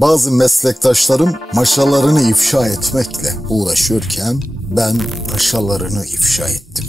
Bazı meslektaşlarım maşalarını ifşa etmekle uğraşıyorken ben paşalarını ifşa ettim.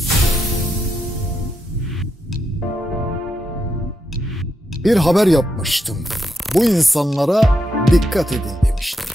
Bir haber yapmıştım. Bu insanlara dikkat edin demiştim.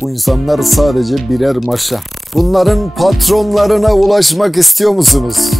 Bu insanlar sadece birer maşa. Bunların patronlarına ulaşmak istiyor musunuz?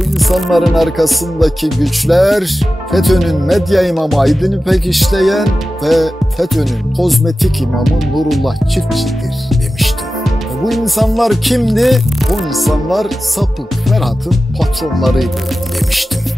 Bu insanların arkasındaki güçler FETÖ'nün medya imamı Aydın İpek işleyen ve FETÖ'nün kozmetik imamı Nurullah Çiftçi'dir demiştim. E bu insanlar kimdi? Bu insanlar sapık Ferhat'ın patronlarıydı demiştim.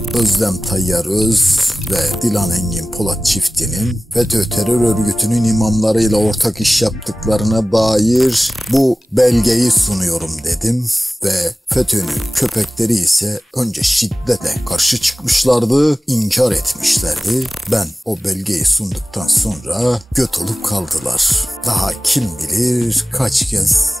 Özlem Tayyar Öz ve Dilan Engin Polat çiftinin FETÖ terör örgütünün imamlarıyla ortak iş yaptıklarına dair bu belgeyi sunuyorum dedim ve FETÖ'nün köpekleri ise önce şiddetle karşı çıkmışlardı, inkar etmişlerdi. Ben o belgeyi sunduktan sonra göt olup kaldılar. Daha kim bilir kaç kez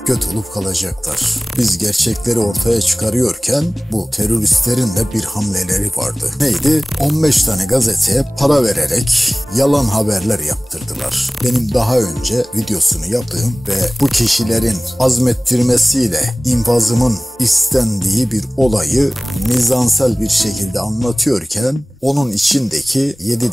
göt olup kalacaklar. Biz gerçekleri ortaya çıkarıyorken bu teröristlerin de bir hamleleri vardı. Neydi? 15 tane gazeteye para vererek yalan haberler yaptırdılar. Benim daha önce videosunu yaptığım ve bu kişilerin azmettirmesiyle infazımın istendiği bir olayı mizansel bir şekilde anlatıyorken onun içindeki 7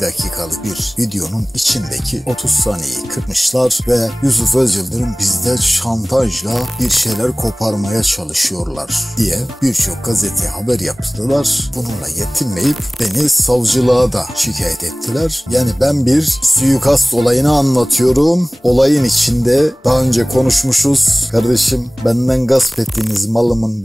dakikalık bir videonun içindeki 30 saniyeyi kırmışlar ve Yusuf Özyıldırım bizde şantajla bir şeyler koparmaya çalışıyorlar diye birçok gazete haber yaptılar. Bununla yetinmeyip beni savcılığa da şikayet ettiler. Yani ben bir suikast olayını anlatıyorum. Olayın içinde daha önce konuşmuşuz. Kardeşim benden gasp ettiğiniz malımın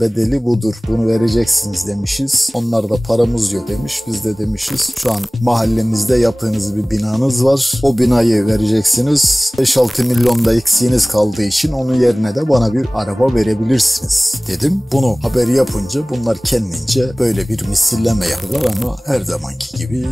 bedeli budur. Bunu vereceksiniz demişiz. Onlar da paramız yok demiş. Biz de demişiz. Şu an mahallemizde yaptığınız bir binanız var. O binayı vereceksiniz. 5-6 milyonda eksiğiniz kaldığı için onun yerine de bana bir araba verebilirsiniz dedim. Bunu haber yapınca bunlar kendince böyle bir misilleme yaptılar ama her zamanki gibi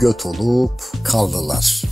göt olup kaldılar.